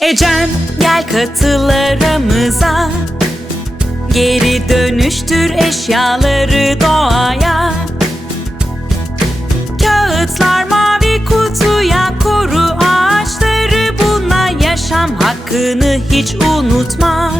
Ecem gel katıl aramıza Geri dönüştür eşyaları doğaya. Kağıtlar mavi kutuya koru ağaçları. Bununla yaşam hakkını hiç unutma.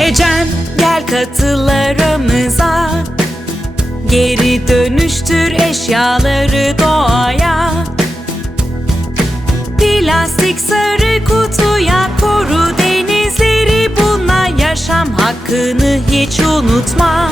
Ecem gel katıl aramıza Geri dönüştür eşyaları doğaya Plastik sarı kutuya koru denizleri Bununla yaşam hakkını hiç unutma.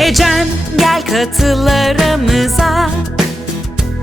Ecem gel katıl aramıza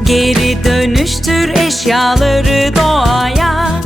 Geri dönüştür eşyaları doğaya.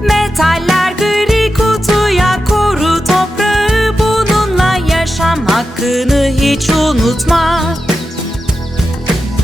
Metaller gri kutuya koru toprağı Bununla yaşam hakkını hiç unutma